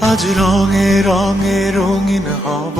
আজ রঙে রঙে রঙিন হব।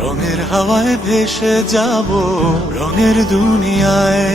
রঙের হাওয়ায় ভেসে যাব রঙের দুনিয়ায়।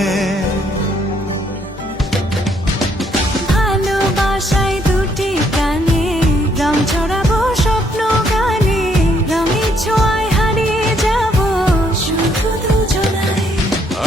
ভালোবাসায় দুটি প্রাণে রং ছড়াবো স্বপ্ন গানে রঙে ছোঁয়ায় হারিয়ে যাব শুধু দুজনায়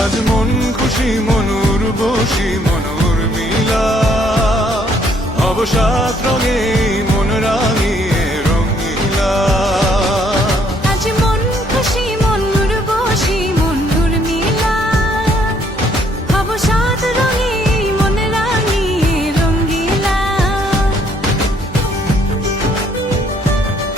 আজ মন খুশি মনুর বসি মনুর মিলা। অবসাদ রঙে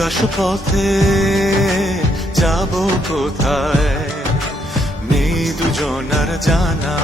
উদাস পথে যাব কোথায়? নেই দুজনার জানা।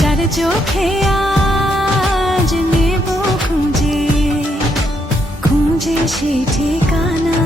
চার চোখে আজ নেব খুঁজে খুঁজে সে ঠিকানা।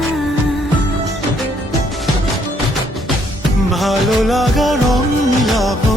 ভালো লাগা রং মিলাবো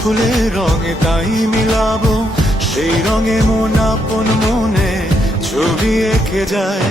ফুলের রঙে তাই মিলাবো সেই রঙে মন আপন মনে ছবি এঁকে যায়।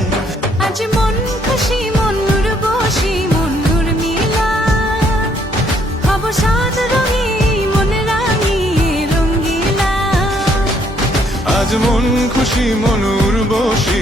আজ মন খুশি মনুর বসি মনুর মিলা। হব সাত রঙি মন রাঙি রঙ্গিলা আজ মন খুশি মনুর বসি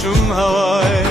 চুম হাওয়ায়।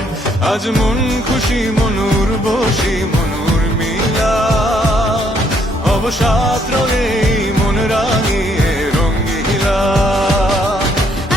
আজ মন খুশি মনুর বসি মনুর মিলা। অবসাদ রঙে মন রাঙিয়ে রঙ্গিলা।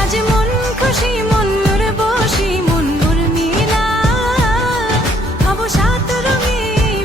আজ মন খুশি মনুর বসি মনুর মিলা। রঙে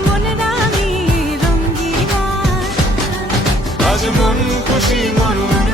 মন রাঙিয়ে রঙ্গিলা। আজ মন খুশি মনুর